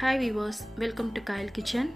Hi viewers welcome to Kayal kitchen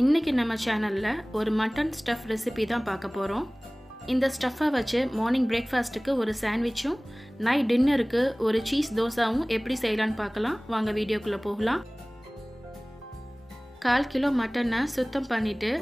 இன்றைக்கி நம்ம சேனலில் ஒரு மட்டன் ஸ்டஃப் ரெசிபி தான் பார்க்க போகிறோம் இந்த ஸ்டஃப்பை வச்சு மார்னிங் பிரேக்ஃபாஸ்ட்டுக்கு ஒரு சாண்ட்விச்சும் நைட் டின்னருக்கு ஒரு சீஸ் தோசாவும் எப்படி செய்யலான்னு பார்க்கலாம். வாங்க வீடியோக்குள்ளே போகலாம். கால் கிலோ மட்டனை சுத்தம் பண்ணிவிட்டு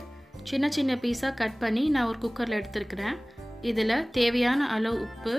சின்ன சின்ன பீஸாக கட் பண்ணி நான் ஒரு குக்கரில் எடுத்துருக்கிறேன். இதில் தேவையான அளவு உப்பு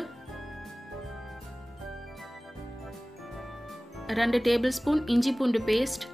ரெண்டு டேபிள் ஸ்பூன் இஞ்சி பூண்டு பேஸ்ட்.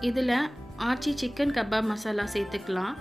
இதில் ஆச்சி சிக்கன் கபாப் மசாலா சேர்த்துக்கலாம்.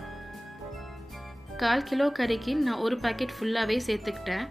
கால் கிலோ கறிக்கு நான் ஒரு பாக்கெட் ஃபுல்லாகவே சேர்த்துக்கிட்டேன்.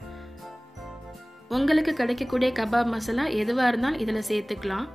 உங்களுக்கு கிடைக்கக்கூடிய கபாப் மசாலா எதுவாக இருந்தாலும் இதில் சேர்த்துக்கலாம்.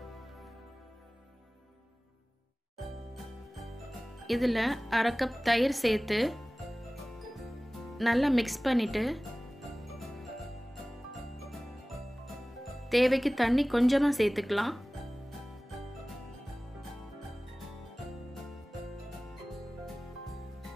இதில் அரை கப் தயிர் சேர்த்து நல்லா மிக்ஸ் பண்ணிவிட்டு தேவைக்கு தண்ணி கொஞ்சமாக சேர்த்துக்கலாம்.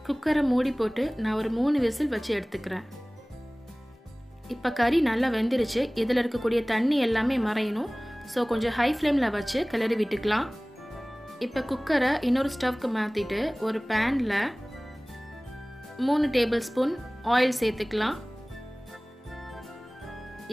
குக்கரை மூடி போட்டு நான் ஒரு மூணு விசில் வச்சு எடுத்துக்கிறேன். இப்போ கறி நல்லா வெந்துருச்சு. இதில் இருக்கக்கூடிய தண்ணி எல்லாமே மறையணும். ஸோ கொஞ்சம் ஹை ஃப்ளேமில் வச்சு கிளறி விட்டுக்கலாம். இப்போ குக்கரை இன்னொரு ஸ்டவ்க்கு மாற்றிட்டு ஒரு பேனில் மூணு டேபிள் ஸ்பூன் ஆயில் சேர்த்துக்கலாம்.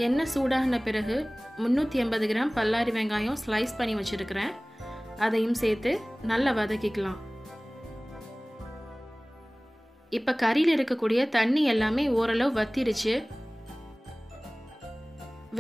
எண்ணெய் சூடாகின பிறகு முந்நூற்றி எண்பது கிராம் பல்லாரி வெங்காயம் ஸ்லைஸ் பண்ணி வச்சுருக்கிறேன். அதையும் சேர்த்து நல்லா வதக்கிக்கலாம். இப்போ கறியில் இருக்கக்கூடிய தண்ணி எல்லாமே ஓரளவு வத்திருச்சு.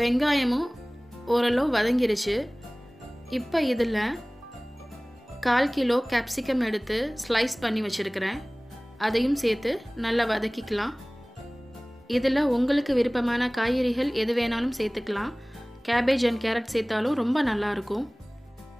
வெங்காயமும் ஓரளவு வதங்கிருச்சு. இப்போ இதில் கால் கிலோ கேப்சிகம் எடுத்து ஸ்லைஸ் பண்ணி வச்சுருக்கிறேன். அதையும் சேர்த்து நல்லா வதக்கிக்கலாம். இதில் உங்களுக்கு விருப்பமான காய்கறிகள் எது வேணாலும் சேர்த்துக்கலாம். கேபேஜ் அண்ட் கேரட் சேர்த்தாலும் ரொம்ப நல்லாயிருக்கும்.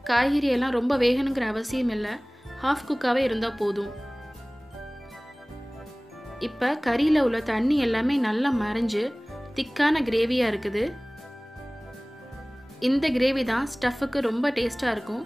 காய்கறியெல்லாம் ரொம்ப வேகணுங்கிற அவசியம் இல்லை. ஹாஃப் குக்காகவே இருந்தால் போதும். இப்போ கறியில் உள்ள தண்ணி எல்லாமே நல்லா மறைஞ்சு திக்கான கிரேவியாக இருக்குது. இந்த கிரேவி தான் ஸ்டஃப்புக்கு ரொம்ப டேஸ்ட்டாக இருக்கும்.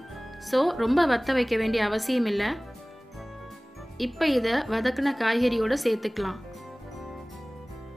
ஸோ ரொம்ப வத்த வைக்க வேண்டிய அவசியம் இல்லை. இப்போ இதை வதக்கின காய்கறியோடு சேர்த்துக்கலாம்.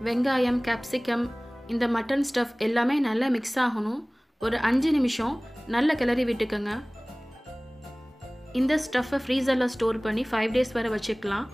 வெங்காயம் கேப்சிகம் இந்த மட்டன் ஸ்டஃப் எல்லாமே நல்லா மிக்ஸ் ஆகணும். ஒரு அஞ்சு நிமிஷம் நல்ல கிளறி விட்டுக்கோங்க. இந்த ஸ்டஃப்பை ஃப்ரீசரில் ஸ்டோர் பண்ணி ஃபைவ் டேஸ் வரை வச்சுக்கலாம்.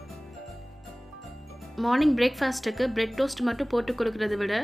மார்னிங் பிரேக்ஃபாஸ்ட்டுக்கு பிரெட் டோஸ்ட் மட்டும் போட்டு கொடுக்குறத விட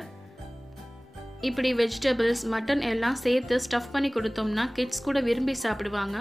இப்படி வெஜிடபிள்ஸ் மட்டன் எல்லாம் சேர்த்து ஸ்டஃப் பண்ணி கொடுத்தோம்னா கிட்ஸ் கூட விரும்பி சாப்பிடுவாங்க.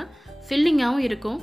ஃபில்லிங்காகவும் இருக்கும்.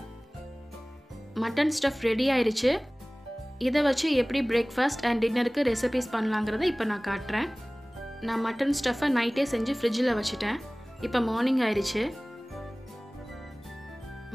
மட்டன் ஸ்டஃப் ரெடி ஆயிடுச்சு இதை வச்சு எப்படி பிரேக்ஃபாஸ்ட் அண்ட் டின்னருக்கு ரெசிபிஸ் பண்ணலாங்கிறத இப்போ நான் காட்டுறேன். நான் மட்டன் ஸ்டஃப்பை நைட்டே செஞ்சு ஃப்ரிட்ஜில் வச்சுட்டேன். இப்போ மார்னிங் ஆயிடுச்சு.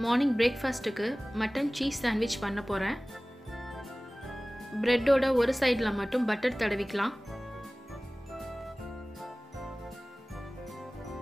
மார்னிங் பிரேக்ஃபாஸ்ட்டுக்கு மட்டன் சீஸ் சாண்ட்விச் பண்ண போகிறேன் ப்ரெட்டோட ஒரு சைடில் மட்டும் பட்டர் தடவிக்கலாம்.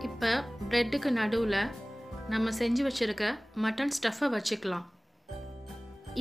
இப்போ ப்ரெட்டுக்கு நடுவில் நம்ம செஞ்சு வச்சுருக்க மட்டன் ஸ்டஃப்பை வச்சுக்கலாம்.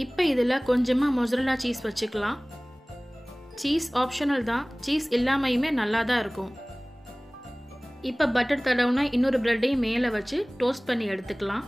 இப்போ இதில் கொஞ்சமாக மொசரலா சீஸ் வச்சுக்கலாம். சீஸ் ஆப்ஷனல் தான். சீஸ் இல்லாமையுமே நல்லா தான் இருக்கும். இப்போ பட்டர் தடவுனா இன்னொரு ப்ரெட்டையும் மேலே வச்சு டோஸ்ட் பண்ணி எடுத்துக்கலாம்.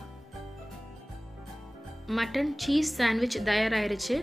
மட்டன் சீஸ் சாண்ட்விச் தயாராகிருச்சு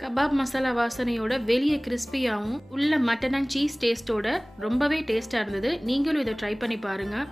கபாப் மசாலா வாசனையோட வெளியே கிறிஸ்பியாகவும் உள்ள மட்டன் அண்ட் சீஸ் டேஸ்ட்டோட ரொம்பவே டேஸ்ட்டாக இருந்தது. நீங்களும் இதை ட்ரை பண்ணி பாருங்கள்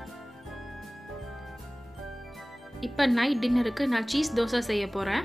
இப்போ நைட் டின்னருக்கு நான் சீஸ் தோசை செய்ய போகிறேன்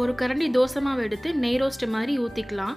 ஒரு கரண்டி தோசை மாவு எடுத்து நெய் ரோஸ்ட் மாதிரி ஊற்றிக்கலாம்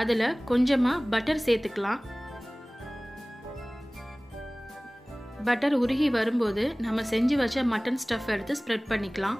அதில் கொஞ்சமாக பட்டர் சேர்த்துக்கலாம். பட்டர் உருகி வரும்போது நம்ம செஞ்சு வச்ச மட்டன் ஸ்டஃப் எடுத்து ஸ்ப்ரெட் பண்ணிக்கலாம்.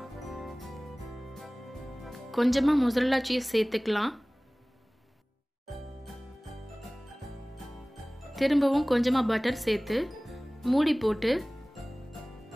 கொஞ்சமாக முசரல்லா சீஸ் சேர்த்துக்கலாம். திரும்பவும் கொஞ்சமாக பட்டர் சேர்த்து மூடி போட்டு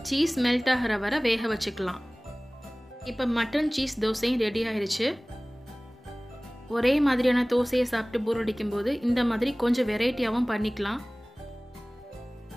சீஸ் மெல்ட் ஆகிற வரை வேக வச்சுக்கலாம். இப்போ மட்டன் சீஸ் தோசையும் ரெடி ஆயிடுச்சு ஒரே மாதிரியான தோசையை சாப்பிட்டு போர் அடிக்கும்போது இந்த மாதிரி கொஞ்சம் வெரைட்டியாகவும் பண்ணிக்கலாம்.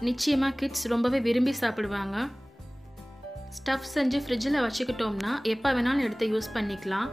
நிச்சயமாக கிட்ஸ் ரொம்பவே விரும்பி சாப்பிடுவாங்க. ஸ்டஃப் செஞ்சு ஃப்ரிட்ஜில் வச்சுக்கிட்டோம்னா எப்போ வேணாலும் எடுத்து யூஸ் பண்ணிக்கலாம்.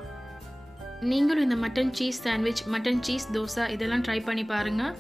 நீங்களும் இந்த mutton cheese sandwich mutton cheese dosa இதெல்லாம் ட்ரை பண்ணி பாருங்கள்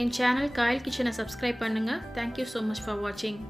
என் சேனல் காயல் கிச்சனை சப்ஸ்கிரைப் பண்ணுங்கள் தேங்க்யூ ஸோ மச் ஃபார் வாட்சிங்